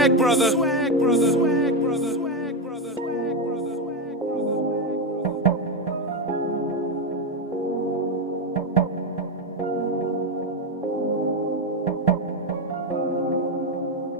Swag brother. Swag brother. Swag brother. Swag brother.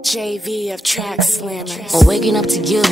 JV of Track Slammers. Or waking up to you,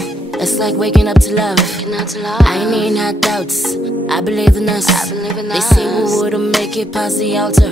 it's like waking up to love. I ain't even had doubts. I believe in us. they say we wouldn't make it past the altar.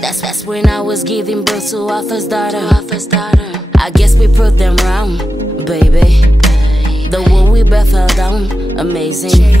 That's that's when I was giving birth to our first daughter. Our first daughter. I guess we proved them wrong, baby. The way we both fell down, amazing.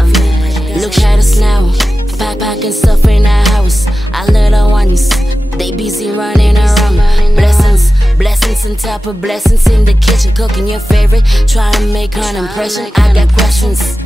Look at us now, pack packing stuff in our house. Our little ones, they busy running around. Blessings, blessings on top of blessings in the kitchen, cooking your favorite. Try to make an impression. I got questions.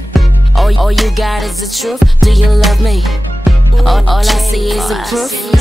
All, all you got is the truth. Do you love me? All, all I see is the proof.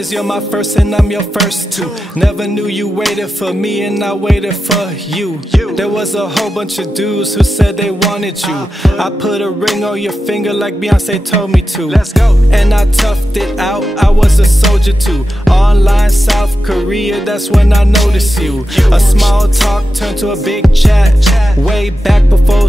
Is, you're my first and I'm your first too. Never knew you waited for me and I waited for you. There was a whole bunch of dudes who said they wanted you. I put a ring on your finger like Beyonce told me to. Let's go. And I toughed it out, I was a soldier too. Online South Korea, that's when I noticed you. A small talk turned to a big chat. Way back before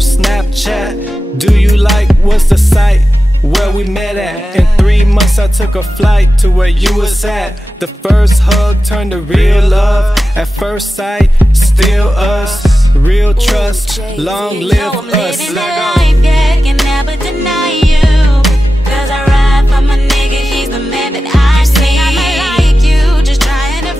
Snapchat. Do you like what's the site? Where we met at. In three months, I took a flight to where you was at. The first hug turned to real love. At first sight, still us. Real trust, long live us.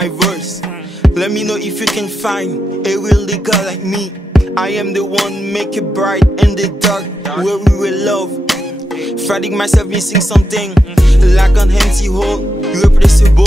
My voice. Let me know if you can find a real girl like me. I am the one make it bright in the dark where we will love. Finding myself missing something like an empty hole, irreplaceable.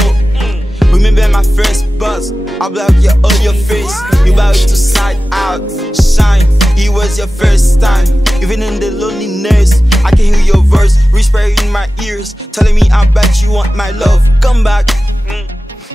Remember my first buzz, I block your on your face. You about to slide out, shine. It was your first time, even in the loneliness. I can hear your voice whisper in my ears, telling me I bet you want my love. Come back,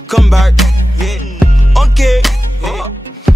come back. Okay,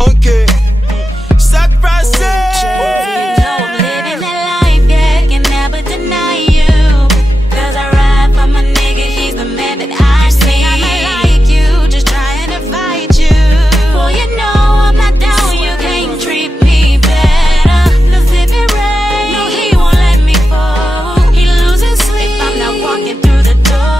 okay.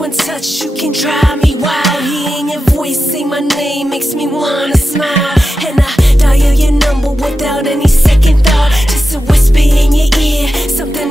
One touch, you can drive me wild. Hearing your voice say my name makes me wanna smile. And I dial your number without any second thought. Just a whisper in your ear, something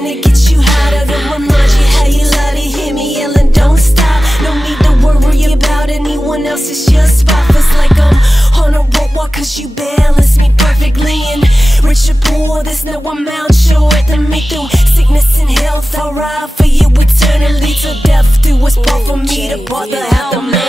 for me to part the have